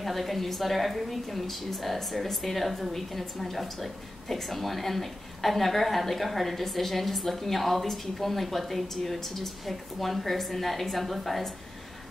We have like a newsletter every week, and we choose a service Theta of the week, and it's my job to like pick someone. And like I've never had like a harder decision just looking at all these people and like what they do to just pick one person that exemplifies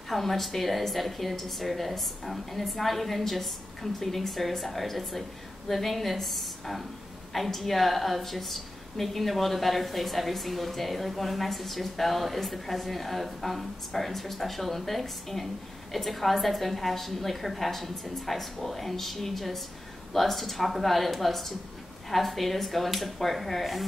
how much theta is dedicated to service. Um, and it's not even just completing service hours. It's like living this um, idea of just making the world a better place every single day. Like one of my sisters, Belle, is the president of um, Spartans for Special Olympics, and it's a cause that's been passion, like her passion since high school, and she just loves to talk about it, loves to have thetas go and support her. And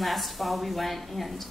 last fall we went, and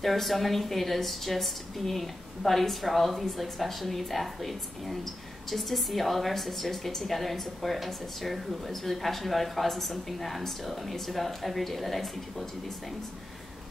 there were so many thetas just being buddies for all of these like special needs athletes, and just to see all of our sisters get together and support a sister who was really passionate about a cause is something that I'm still amazed about every day that I see people do these things.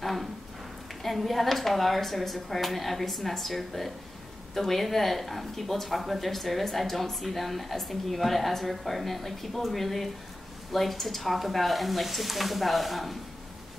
Um, and we have a 12-hour service requirement every semester, but the way that um, people talk about their service, I don't see them as thinking about it as a requirement. Like people really like to talk about and like to think about um,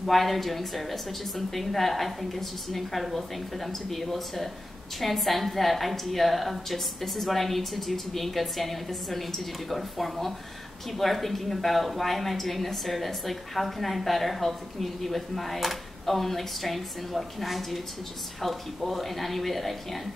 why they're doing service, which is something that I think is just an incredible thing for them to be able to transcend that idea of just this is what I need to do to be in good standing, like this is what I need to do to go to formal. People are thinking about why am I doing this service? Like how can I better help the community with my own like strengths and what can I do to just help people in any way that I can.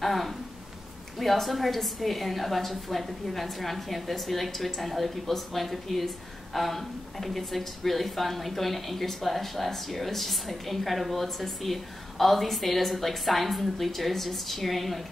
Um, we also participate in a bunch of philanthropy events around campus. We like to attend other people's philanthropies. Um, I think it's like really fun. Like going to Anchor Splash last year was just like incredible to see all these thetas with like signs in the bleachers just cheering like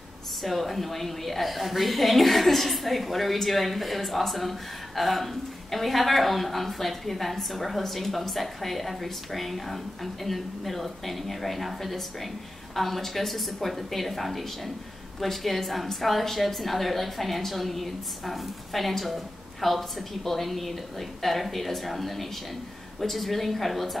so annoyingly at everything. it was just like, what are we doing? But it was awesome. Um, and we have our own um, philanthropy events, so we're hosting Bump Set Kite every spring. Um, I'm in the middle of planning it right now for this spring, um, which goes to support the Theta Foundation, which gives um, scholarships and other like financial needs, um, financial help to people in need like that are Thetas around the nation, which is really incredible to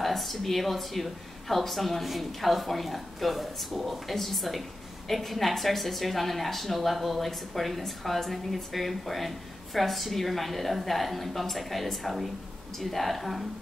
us to be able to help someone in California go to school. It's just like it connects our sisters on a national level, like supporting this cause, and I think it's very important for us to be reminded of that. And like Bump Kite is how we do that. Um,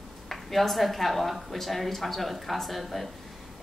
we also have Catwalk, which I already talked about with CASA, but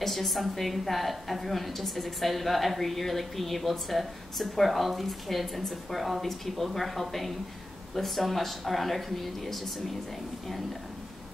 it's just something that everyone just is excited about every year, like being able to support all of these kids and support all of these people who are helping with so much around our community is just amazing. And um,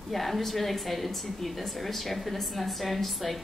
yeah, I'm just really excited to be the service chair for this semester and just like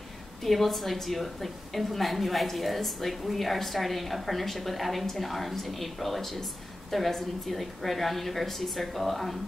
be able to like do like implement new ideas. Like we are starting a partnership with Abington Arms in April, which is the residency like right around University Circle um,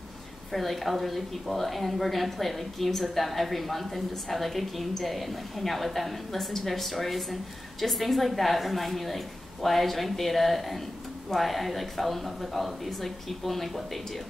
for like elderly people, and we're gonna play like games with them every month and just have like a game day and like hang out with them and listen to their stories and just things like that remind me like why I joined Theta and why I like fell in love with all of these like people and like what they do.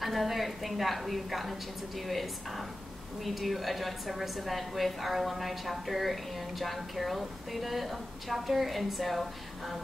Another thing that we've gotten a chance to do is um, we do a joint service event with our alumni chapter and John Carroll Theta chapter, and so um,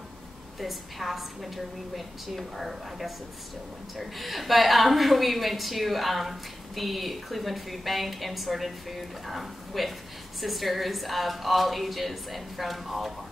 this past winter we went to, or I guess it's still winter, but um, we went to um, the Cleveland Food Bank and sorted food um, with sisters of all ages and from all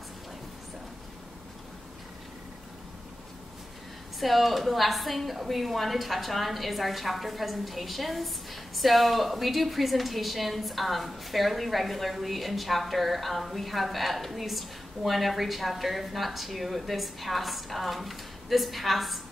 So the last thing we want to touch on is our chapter presentations. So we do presentations um, fairly regularly in chapter. Um, we have at least one every chapter, if not two. This past um, this past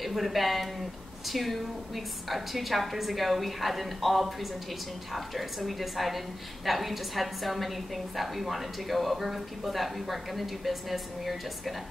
it would have been two weeks, uh, two chapters ago, we had an all presentation chapter. So we decided that we just had so many things that we wanted to go over with people that we weren't going to do business and we were just going to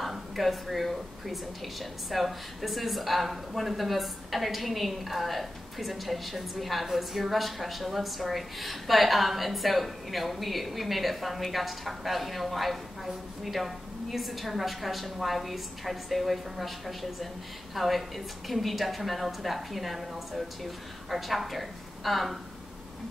um, go through presentations. So this is um, one of the most entertaining uh, presentations we had was your Rush Crush, a love story. But um, and so you know we we made it fun. We got to talk about you know why why we don't use the term rush crush and why we try to stay away from rush crushes and how it is, can be detrimental to that PNM and also to our chapter. Um,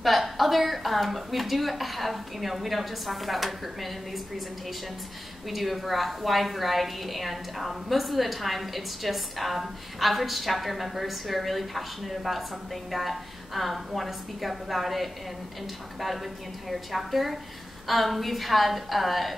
but other, um, we do have, you know, we don't just talk about recruitment in these presentations. We do a wide variety, and um, most of the time it's just um, average chapter members who are really passionate about something that um, want to speak up about it and, and talk about it with the entire chapter. Um, we've had uh,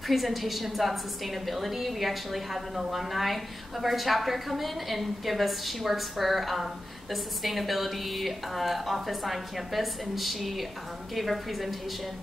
presentations on sustainability. We actually had an alumni of our chapter come in and give us, she works for um, the sustainability uh, office on campus, and she um, gave a presentation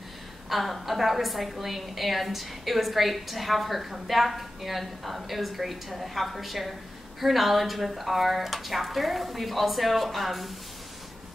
um, about recycling, and it was great to have her come back, and um, it was great to have her share her knowledge with our chapter. We've also um,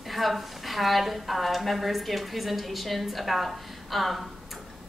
have had uh, members give presentations about um,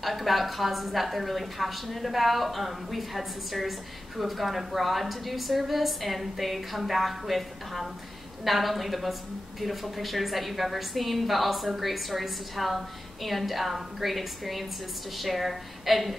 about causes that they're really passionate about. Um, we've had sisters who have gone abroad to do service, and they come back with um, not only the most beautiful pictures that you've ever seen, but also great stories to tell and um, great experiences to share. And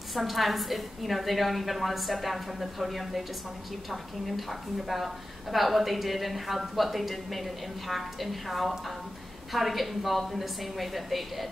sometimes, it, you know, they don't even want to step down from the podium. They just want to keep talking and talking about about what they did and how what they did made an impact and how um, how to get involved in the same way that they did.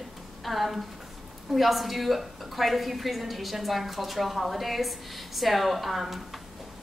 We also do quite a few presentations on cultural holidays. So um,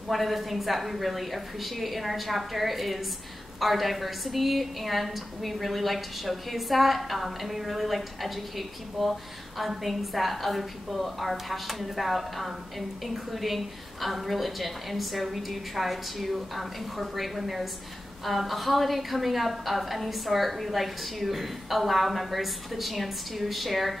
one of the things that we really appreciate in our chapter is our diversity, and we really like to showcase that, um, and we really like to educate people on things that other people are passionate about, um, in, including um, religion. And so we do try to um, incorporate when there's um, a holiday coming up of any sort, we like to allow members the chance to share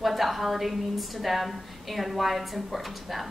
what that holiday means to them and why it's important to them.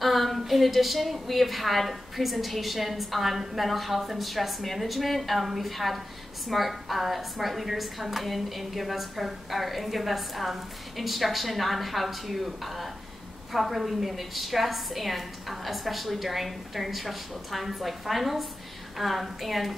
Um, in addition, we have had presentations on mental health and stress management. Um, we've had smart uh, smart leaders come in and give us and give us um, instruction on how to uh, properly manage stress, and uh, especially during during stressful times like finals. Um, and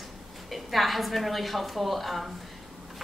that has been really helpful. Um,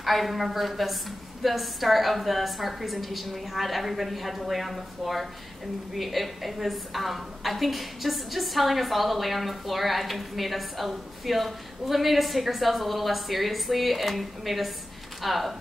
I remember this the start of the smart presentation we had, everybody had to lay on the floor, and we it, it was um, I think just just telling us all to lay on the floor I think made us uh, feel made us take ourselves a little less seriously and made us uh,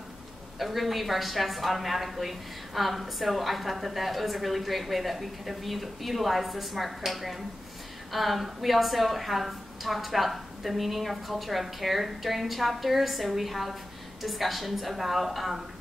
relieve our stress automatically. Um, so I thought that that was a really great way that we could have utilized the SMART program. Um, we also have talked about the meaning of culture of care during chapters. So we have discussions about um,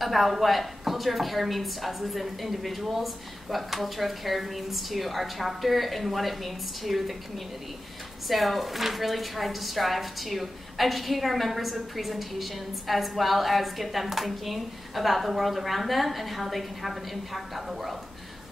about what culture of care means to us as individuals, what culture of care means to our chapter, and what it means to the community. So we've really tried to strive to educate our members with presentations as well as get them thinking about the world around them and how they can have an impact on the world.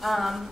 Um,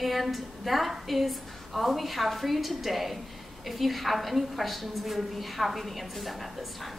and that is all we have for you today. If you have any questions, we would be happy to answer them at this time.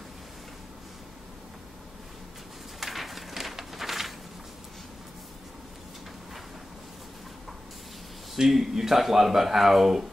So you, you talked a lot about how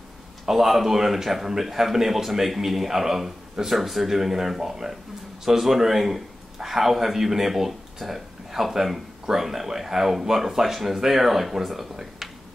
a lot of the women in the chapter have been able to make meaning out of the service they're doing and their involvement. Mm-hmm. So I was wondering, how have you been able to help them grow in that way? How what reflection is there? Like, what does it look like?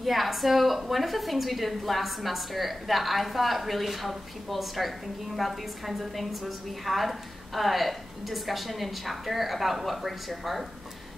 Yeah, so one of the things we did last semester that I thought really helped people start thinking about these kinds of things was we had a discussion in chapter about what breaks your heart.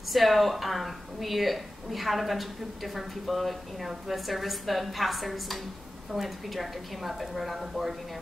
So um, we we had a bunch of different people, you know, the service, the past service and philanthropy director came up and wrote on the board, you know,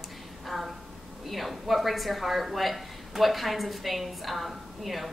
um, you know, what breaks your heart, what what kinds of things, um, you know,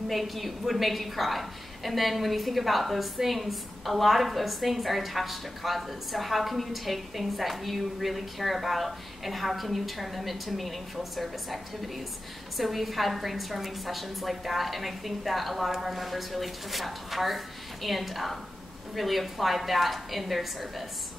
make you would make you cry. And then when you think about those things, a lot of those things are attached to causes. So how can you take things that you really care about and how can you turn them into meaningful service activities? So we've had brainstorming sessions like that, and I think that a lot of our members really took that to heart and um, really applied that in their service.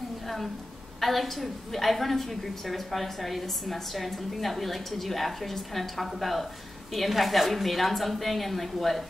And um, I like to, I've run a few group service projects already this semester, and something that we like to do after is just kind of talk about the impact that we've made on something and like what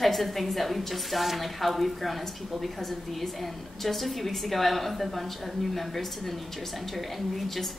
types of things that we've just done and like how we've grown as people because of these. And just a few weeks ago, I went with a bunch of new members to the nature center, and we just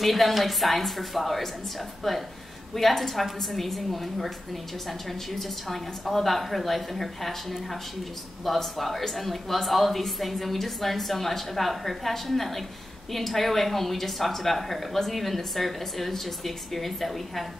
made them like signs for flowers and stuff. But we got to talk to this amazing woman who works at the nature center, and she was just telling us all about her life and her passion and how she just loves flowers and like loves all of these things. And we just learned so much about her passion that like the entire way home we just talked about her. It wasn't even the service; it was just the experience that we had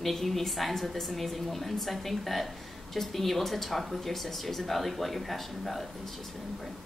making these signs with this amazing woman. So I think that just being able to talk with your sisters about like what you're passionate about is just really important.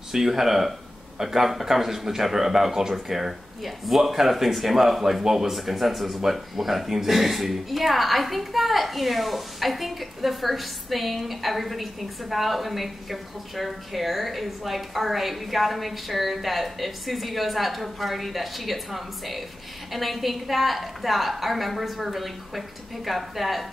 So you had a a, a conversation with the chapter about culture of care. Yes. What kind of things came up? Like, what was the consensus? What what kind of themes did you see? Yeah, I think that, you know, I think the first thing everybody thinks about when they think of culture of care is like, all right, we got to make sure that if Susie goes out to a party that she gets home safe. And I think that that our members were really quick to pick up that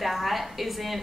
that isn't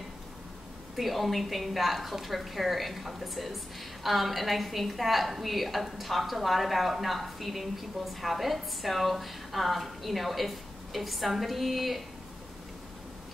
the only thing that culture of care encompasses. Um, and I think that we uh, talked a lot about not feeding people's habits. So, um, you know, if if somebody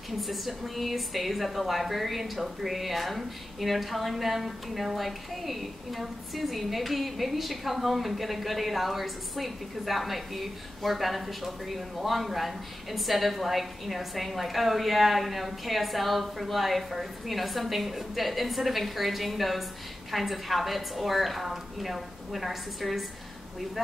consistently stays at the library until 3 a.m., you know, telling them, you know, like, hey, you know, Susie, maybe maybe you should come home and get a good eight hours of sleep because that might be more beneficial for you in the long run. Instead of like, you know, saying like, oh yeah, you know, KSL for life or you know something. Instead of encouraging those kinds of habits, or um, you know, when our sisters leave the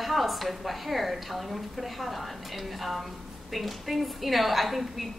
house with wet hair, telling them to put a hat on and um, things, things. You know, I think we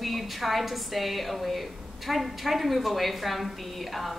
we tried to stay away, tried tried to move away from the um,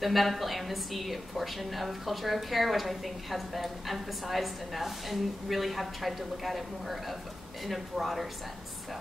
the medical amnesty portion of culture of care, which I think has been emphasized enough, and really have tried to look at it more of in a broader sense. So.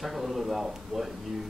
Talk a little bit about what you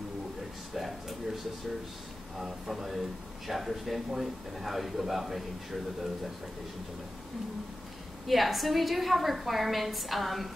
expect of your sisters uh, from a chapter standpoint and how you go about making sure that those expectations are met. Mhm. Yeah, so we do have requirements um,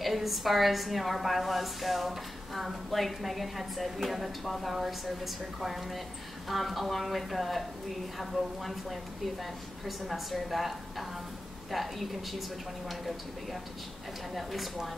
as far as you know our bylaws go. Um, like Megan had said, we have a 12-hour service requirement, um, along with a, we have a one philanthropy event per semester that um, that you can choose which one you want to go to, but you have to attend at least one.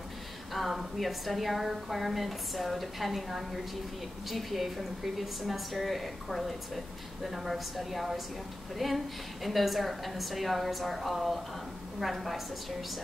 Um, we have study hour requirements, so depending on your GPA, GPA from the previous semester, it correlates with the number of study hours you have to put in, and those are and the study hours are all um, run by sisters. So,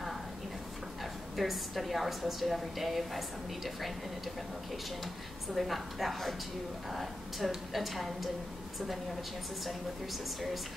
uh, you know, there's study hours hosted every day by somebody different in a different location, so they're not that hard to uh, to attend, and so then you have a chance to study with your sisters.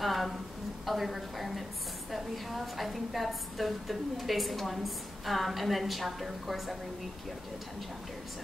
Um, other requirements that we have, I think that's the the Yeah. basic ones, um, and then chapter, of course, every week you have to attend chapter. So,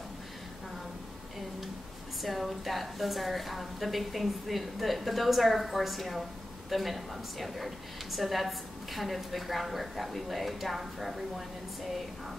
um, and so that those are um, the big things. The, the, but those are, of course, you know, the minimum standard. So that's kind of the groundwork that we lay down for everyone and say, um,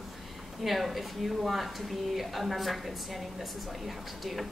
you know, if you want to be a member of good standing, this is what you have to do.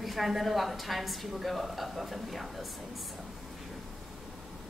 We find that a lot of times people go above and beyond those things. So.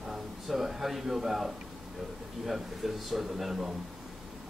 Um, so how do you go about, you know, if you have, if this is sort of the minimum,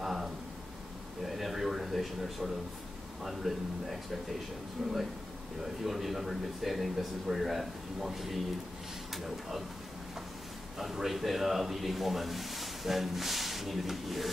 um, you know, in every organization there's sort of unwritten expectations, Mhm. where like, you know, if you want to be a member in good standing, this is where you're at. If you want to be, you know, a, a great uh, leading woman, then you need to be here.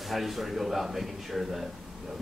And how do you sort of go about making sure that, you know,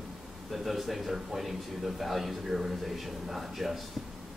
that those things are pointing to the values of your organization and not just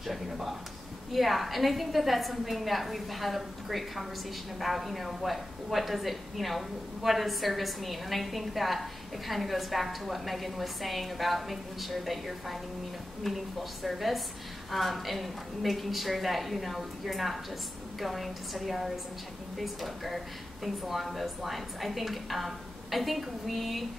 checking a box? Yeah, and I think that that's something that we've had a great conversation about. You know, what what does it, you know, what does service mean? And I think that it kind of goes back to what Megan was saying about making sure that you're finding mean, meaningful service, um, and making sure that you know you're not just going to study hours and checking Facebook or things along those lines. I think um, I think we,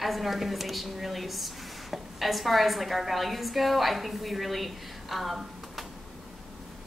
as an organization, really, as far as like our values go, I think we really. Um,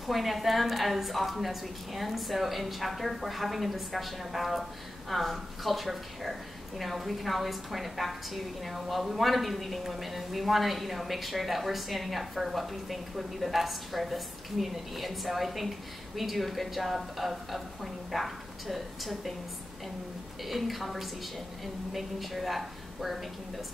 point at them as often as we can. So in chapter, we're having a discussion about um, culture of care, you know, we can always point it back to, you know, well, we want to be leading women and we want to, you know, make sure that we're standing up for what we think would be the best for this community. And so I think we do a good job of, of pointing back to, to things in, in conversation and making sure that we're making those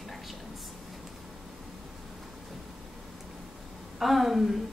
connections. Um,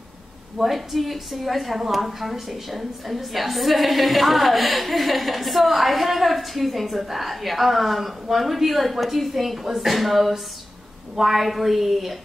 what do you? So you guys have a lot of conversations and discussions. Yes. um, so I kind of have two things with that. Yeah. Um, one would be like, what do you think was the most widely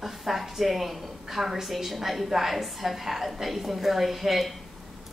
affecting conversation that you guys have had that you think really hit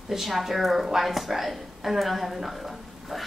the chapter widespread? And then I'll have another one. But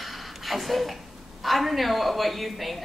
I think I don't know what you think.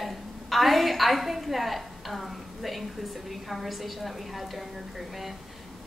I I think that um, the inclusivity conversation that we had during recruitment,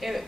it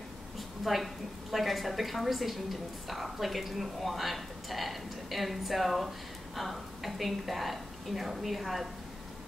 like like I said, the conversation didn't stop. Like it didn't want to end, and so um, I think that you know we had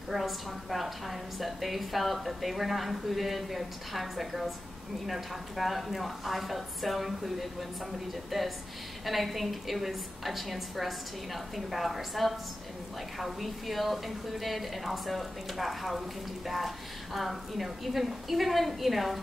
girls talk about times that they felt that they were not included. We had times that girls, you know, talked about, you know, I felt so included when somebody did this. And I think it was a chance for us to, you know, think about ourselves and like how we feel included, and also think about how we can do that. Um, you know, even even when you know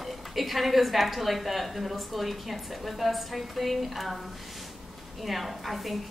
it, it kind of goes back to like the, the middle school you can't sit with us type thing. Um, you know i think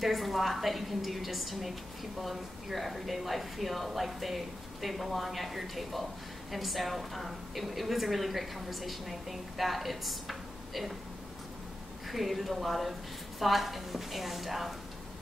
there's a lot that you can do just to make people in your everyday life feel like they they belong at your table. And so um, it, it was a really great conversation. I think that it's it created a lot of thought and, and um,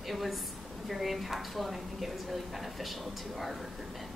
it was very impactful and i think it was really beneficial to our recruitment.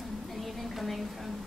Um, and even coming from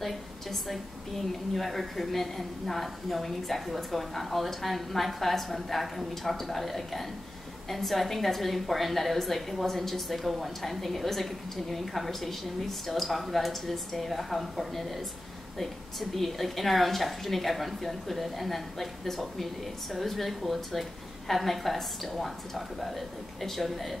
like just like being new at recruitment and not knowing exactly what's going on all the time my class went back and we talked about it again. And so i think that's really important that it was like it wasn't just like a one time thing. It was like a continuing conversation and we still talked about it to this day about how important it is like to be like in our own chapter to make everyone feel included and then like this whole community. So it was really cool to like have my class still want to talk about it. Like it showed me that it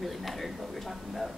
really mattered what we were talking about.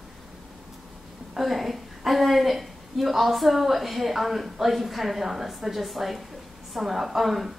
Okay. And then you also hit on like you've kind of hit on this, but just like sum it up. Um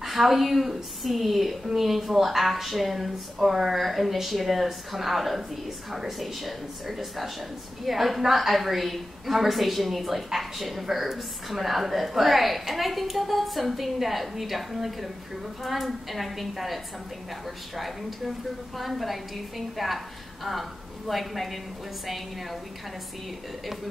how you see meaningful actions or initiatives come out of these conversations or discussions. yeah Like not every conversation needs like action verbs coming out of it, but Right, and I think that that's something that we definitely could improve upon, and I think that it's something that we're striving to improve upon. But I do think that, um, like Megan was saying, you know, we kind of see if we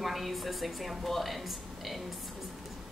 want to use this example and in spe-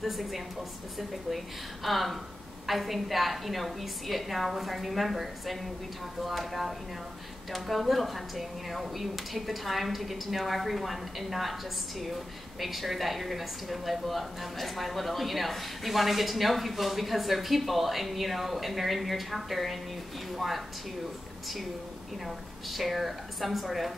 this example specifically. Um, I think that you know we see it now with our new members, and we talk a lot about you know don't go little hunting. You know, you take the time to get to know everyone, and not just to make sure that you're going to stick a label on them as my little. You know, you want to get to know people because they're people, and you know, and they're in your chapter, and you you want to to you know share some sort of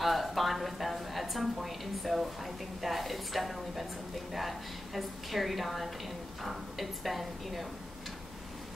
uh, bond with them at some point. And so I think that it's definitely been something that has carried on, and um, it's been you know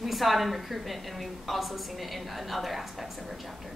we saw it in recruitment, and we've also seen it in, in other aspects of our chapter.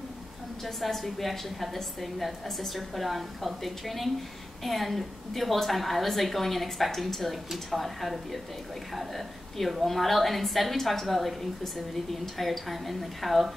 Um, just last week, we actually had this thing that a sister put on called Big Training, and the whole time I was like going in expecting to like be taught how to be a big, like how to be a role model, and instead we talked about like inclusivity the entire time and like how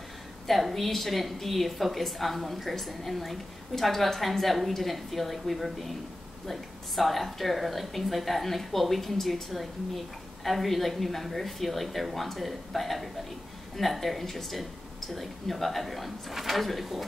that we shouldn't be focused on one person, and like we talked about times that we didn't feel like we were being like sought after or like things like that, and like what we can do to like make every like new member feel like they're wanted by everybody and that they're interested to like know about everyone. So that was really cool.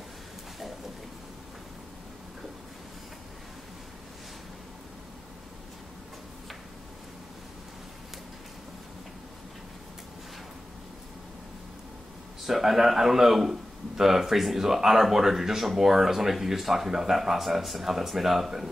So, and I, I don't know the phrasing is on our board or judicial board. I was wondering if you could just talk to me about that process and how that's made up and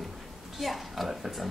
Yeah. how that fits in.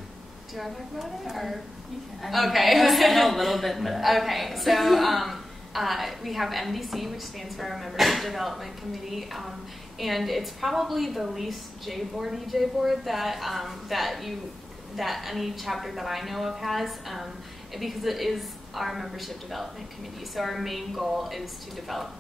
Do you want to talk about it, or? You can, I mean, Okay. I, know, a little bit, but Okay, so um, uh, we have MDC, which stands for our Membership Development Committee, um, and it's probably the least J board EJ board that um, that you that any chapter that I know of has, um, because it is our Membership Development Committee. So our main goal is to develop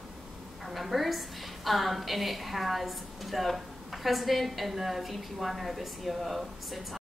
our members, um, and it has the president and the VP1 or the COO sits on.